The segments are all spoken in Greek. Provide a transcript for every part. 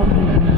τηλεφώνημα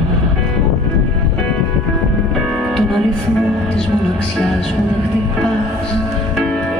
τον αριθμό της μοναξιάς μου να χτυπάς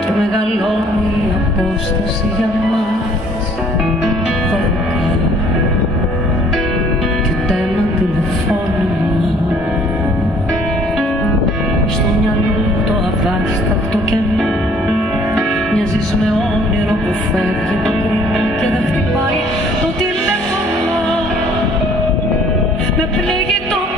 και μεγαλώνει η απόσταση για μας. Και ούτε ένα τηλεφώνημα. Στο μυαλό το αβάσταχτο κενό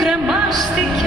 cremaste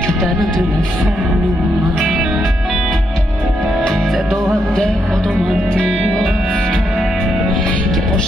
και ούτε ένα τηλεφώνημα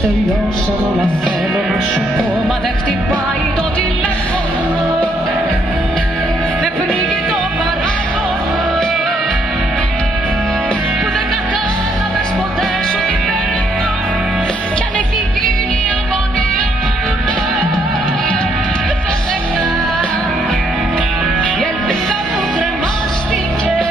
τελειώσαν όλα θέλω να σου πω μα δεν χτυπάει το τηλέφωνο